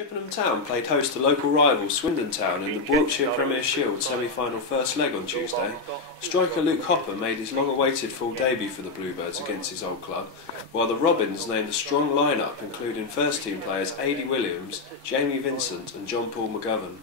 Chippenham Town played host to local rival Swindon Town in the Wiltshire Premier Shield semi-final first leg on Tuesday. Striker Luke Hopper made his long-awaited full debut for the Bluebirds against his old club, while the Robins named a strong line-up including first-team players Adi Williams, Jamie Vincent and Jon-Paul McGovern.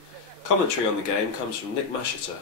Commentary on the game comes from Nick Masheter.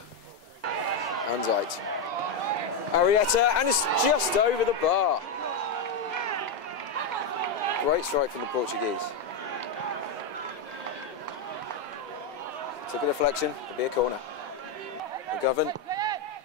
Anzite. Arrieta, and it's just over the bar. Great strike from the Portuguese. Took a deflection, could be a corner. McGovern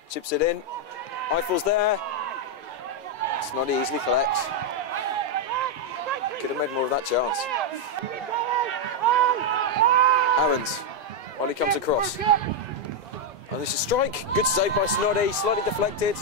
chips it in. Eiffel's there. Snoddy easily collects. Could have made more of that chance. Aarons, while he comes across. And this is strike. Good save by Snoddy, slightly deflected.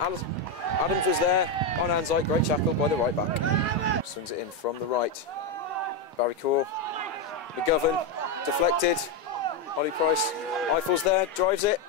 Adams was there on Anzite. Great tackle by the right back. Swings it in from the right. Barry Corr. McGovern deflected. Ollie Price, Eiffel's there, drives it,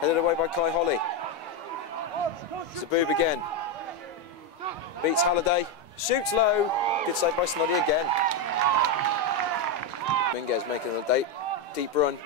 headed away by Kai Holly. Zaboob again, beats Halliday, shoots low, good save by Snoddy again. Dominguez making a deep run.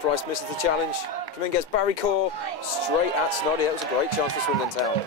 Price misses the challenge. Dominguez, Barry Corr, straight at Snoddy. That was a great chance for Swindon Town.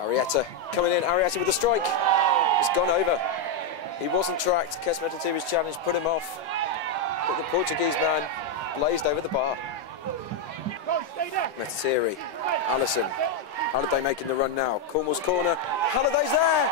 Arrieta coming in, Arrieta with a strike. It's gone over. He wasn't tracked. Kes Metatiri's challenge put him off. But the Portuguese man blazed over the bar. Metatiri, Allison. Halliday making the run now. Cornwall's corner. Halliday's there!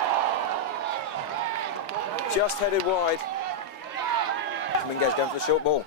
Just headed wide. Dominguez going for the short ball.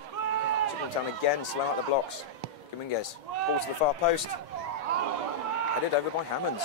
Chippenham Town again, slow out the blocks. Dominguez, ball to the far post. Headed over by Hammonds.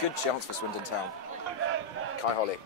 Good chance for Swindon Town. Kai Holly.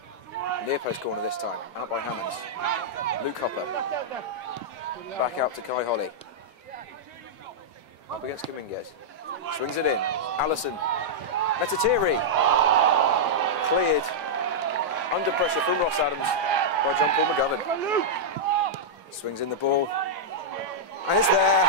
Near post corner this time, out by Hammonds. Luke Hopper. Back out to Kai Holly. Up against Dominguez. Swings it in. Allison. Metatiri. Cleared. Under pressure from Ross Adams by Jon-Paul McGovern. Swings in the ball. And it's there.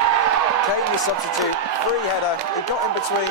Caton, the substitute. Free header. He got in between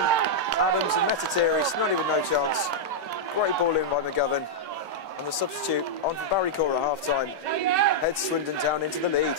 Adams and Metatiri. Not even no chance. Great ball in by McGovern and the substitute on for Barry Corr at half time heads Swindon Town into the lead.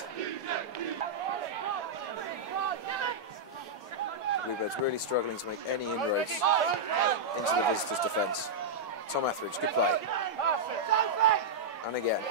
Bluebirds really struggling to make any inroads into the visitors' defence. Tom Etheridge, good play. And again,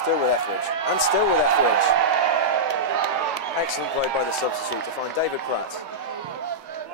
still with Etheridge, and still with Etheridge. Excellent play by the substitute to find David Pratt.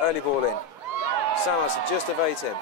Early ball in. Samas just evade him.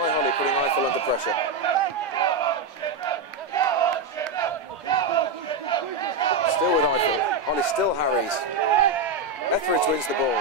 Kai Holly putting Eiffel under pressure. Still with Eiffel. Holly still harries. Etheridge wins the ball.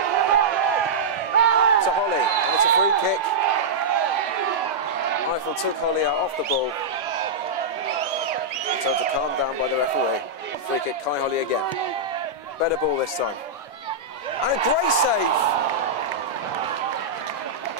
To Holly, and it's a free kick. Eiffel took Holly out off the ball. Told to calm down by the referee. Free kick, Kai Holly again. Better ball this time. And a great save!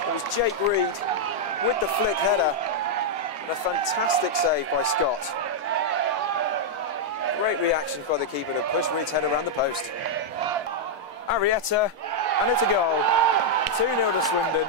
It was Jake Reed with the flick header. And a fantastic save by Scott. Great reaction by the keeper to push Reed's head around the post. Arrieta, and it's a goal. 2-0 to Swindon.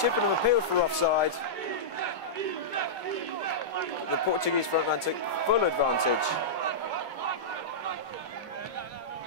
Chippenham appealed for offside. The Portuguese frontman took full advantage.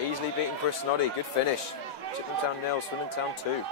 Easily beating Chris Snoddy, good finish. Chippenham Town nil, Swindon Town 2.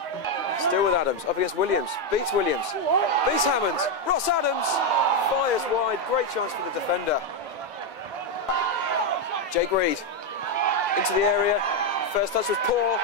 Still with Adams, up against Williams, beats Williams, beats Hammond, Ross Adams, fires wide, great chance for the defender. Jake Reed, into the area, first touch was poor.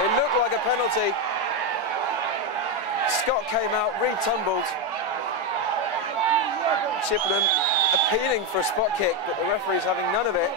It looked like a penalty. Scott came out, Reed tumbled. Chippenham appealing for a spot kick, but the referee's having none of it.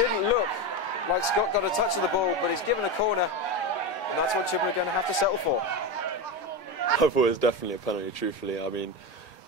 It didn't look like Scott got a touch of the ball, but he's given a corner, and that's what Chippenham are going to have to settle for. I thought it was definitely a penalty, truthfully. I mean,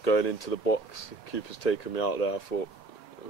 going into the box, the keeper's taken me out there. I thought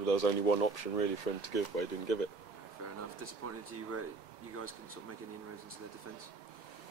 there was only one option really for him to give, but he didn't give it. Fair enough. Disappointed you, uh, you guys couldn't sort of make any inroads into their defence?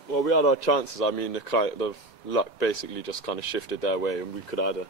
Well, we had our chances. I mean, the kind of luck basically just kind of shifted their way, and we could add a,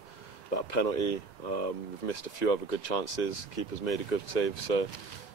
that penalty. Um, we've missed a few other good chances. Keeper's made a good save, so,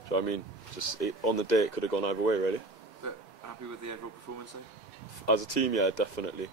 so I mean, just it, on the day it could have gone either way, really. But happy with the overall performance though? As a team, yeah, definitely.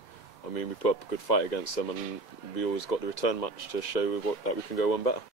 I mean, we put up a good fight against them, and we always got the return match to show what, that we can go one better.